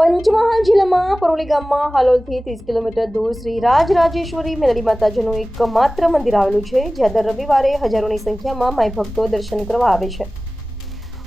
પંચમહાલ જિલ્લામાં પરોલી ગામમાં હાલોલથી ત્રીસ કિલોમીટર દૂર શ્રી રાજરાજેશ્વરી મેલડી માતાજીનું એક માત્ર મંદિર આવેલું છે, જ્યાં દર રવિવારે હજારોની સંખ્યામાં માય ભક્તો દર્શન કરવા આવે છે.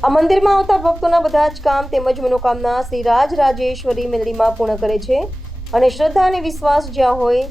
આ મંદિરમાં આવતા ભક્તોના બધા જ કામ તેમજ મનોકામના શ્રી રાજરાજેશ્વરી મેલડીમાં પૂર્ણ કરે છે અને શ્રદ્ધા અને વિશ્વાસ જ્યાં હોય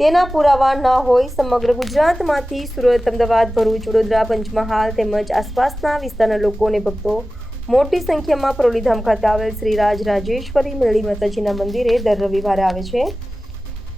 તેના પુરાવા ન હોય સમગ્ર ગુજરાતમાંથી સુરત, અમદાવાદ, ભરૂચ, વડોદરા, પંચમહાલ તેમજ આસપાસના વિસ્તારના લોકો અને ભક્તો મોટી સંખ્યામાં પ્રોલીધામ ખાતે આવેલ શ્રી રાજ રાજેશ્વરી મેળી માતાજીના મંદિરે દર રવિવારે આવે છે.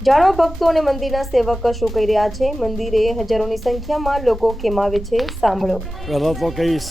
જાણો ભક્તો અને મંદિરના સેવક શું કહી રહ્યા છે? મંદિરે હજારોની સંખ્યામાં લોકો કેમ આવે છે? સાંભળો. પહેલાં તો કહીશ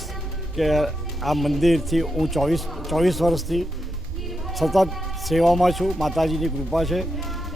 કે આ મંદિરથી હું ચોવીસ ચોવીસ વર્ષથી સતત સેવામાં છું. માતાજીની કૃપા છે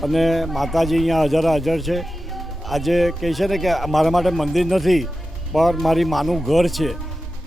અને માતાજી અહીંયા હજાર, હાજર છે. આજે કહે છે ને કે મારા માટે મંદિર નથી, પણ મારી માનું ઘર છે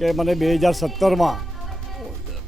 કે મને બે હજાર સત્તરમાં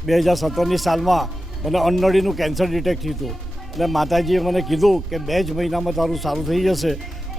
બે હજાર સત્તરની સાલમાં મને અન્નળીનું કેન્સર ડિટેક્ટ થયું અને માતાજીએ મને કીધું કે બે જ મહિનામાં તારું સારું થઈ જશે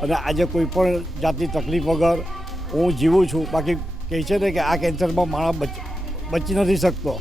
અને આજે કોઈ પણ જાતની તકલીફ વગર હું જીવું છું. બાકી કહે છે ને કે આ કેન્સરમાં માણસ બચ, બચી નથી શકતો.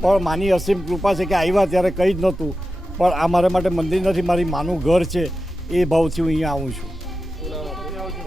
પણ માની અસીમ કૃપા છે કે આવ્યા ત્યારે કંઈ જ નહોતું. પણ આ મારા માટે મંદિર નથી, મારી માનું ઘર છે. એ ભાવથી હું અહીંયા આવું છું.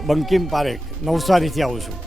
બંકિમ પારેખ, નવસારીથી આવું છું.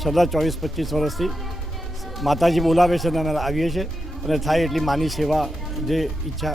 છેલ્લા ચોવીસ પચીસ વર્ષથી માતાજી બોલાવે છે અને આવીએ છીએ અને થાય એટલી માની સેવા જે ઈચ્છા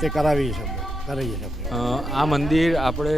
તે કરાવીએ છીએ કરાવીએ છીએ આ મંદિર આપણે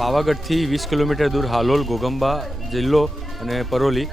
પાવાગઢથી વીસ કિલોમીટર દૂર હાલોલ, ગોગંબા જિલ્લો અને પરોલી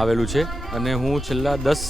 આવેલું છે. અને હું છેલ્લા દસ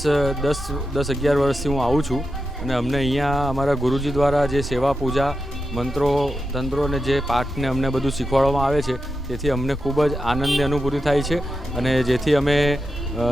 દસ દસ અગિયાર વર્ષથી હું આવું છું. અને અમને અહીંયા અમારા ગુરુજી દ્વારા જે સેવા, પૂજા, મંત્રો, તંત્રો અને જે પાઠને અમને બધું શીખવાડવામાં આવે છે, તેથી અમને ખૂબ જ આનંદની અનુભૂતિ થાય છે અને જેથી અમે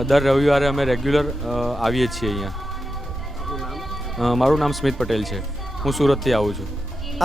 દર રવિવારે અમે રેગ્યુલર આવીએ છીએ અહીંયા. મારું નામ સ્મિત પટેલ છે. હું સુરતથી આવું છું.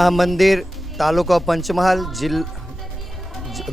આ મંદિર તાલુકો પંચમહાલ જિલ્લ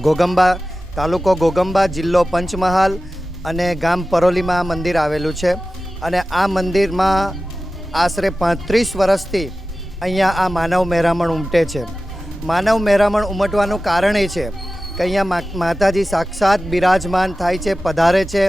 ગોગંબા, તાલુકો ગોગંબા જિલ્લો પંચમહાલ અને ગામ પરોલીમાં આ મંદિર આવેલું છે. અને આ મંદિરમાં આશરે પાંત્રીસ વર્ષથી અહીંયા આ માનવ મહેરામણ ઉમટે છે. માનવ મહેરામણ ઉમટવાનું કારણ એ છે કે અહીંયા માતાજી સાક્ષાત બિરાજમાન થાય છે, પધારે છે.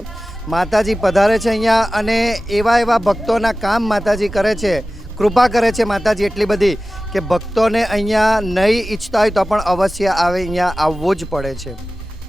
માતાજી પધારે છે અહીંયા અને એવા એવા ભક્તોના કામ માતાજી કરે છે, કૃપા કરે છે માતાજી એટલી બધી કે ભક્તોને અહીંયા નહીં ઈચ્છતા હોય તો પણ અવશ્ય આવે, અહીંયા આવવું જ પડે છે.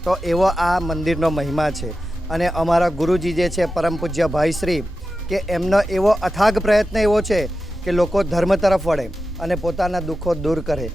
તો એવો આ મંદિરનો મહિમા છે. અને અમારા ગુરુજી જે છે પરમ પૂજ્ય ભાઈશ્રી કે એમનો એવો અથાગ પ્રયત્ન એવો છે કે લોકો ધર્મ તરફ વળે અને પોતાના દુઃખો દૂર કરે.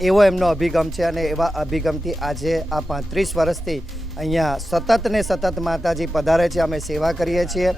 એવો એમનો અભિગમ છે અને એવા અભિગમથી આજે આ પાંત્રીસ વર્ષથી અહીંયા સતત ને સતત માતાજી પધારે છે અમે સેવા કરીએ છીએ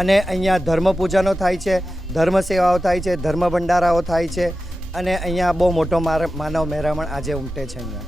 અને અહીંયા ધર્મ પૂજનો થાય છે ધર્મ સેવાઓ થાય છે ધર્મ ભંડારાઓ થાય છે અને અહીંયા બહુ મોટો માનવ મહેરામણ આજે ઉમટે છે અહીંયા.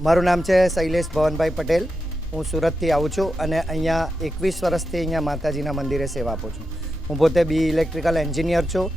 મારું નામ છે શૈલેષ ભવનભાઈ પટેલ. હું સુરતથી આવું છું અને અહીંયા એકવીસ વર્ષથી અહીંયા માતાજીના મંદિરે સેવા આપું છું. હું પોતે બી ઇલેક્ટ્રિકલ એન્જિનિયર છું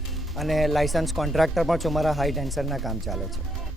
અને લાઇસન્સ કોન્ટ્રાક્ટર પણ છું. મારા હાઈ ટેન્શનના કામ ચાલે છે.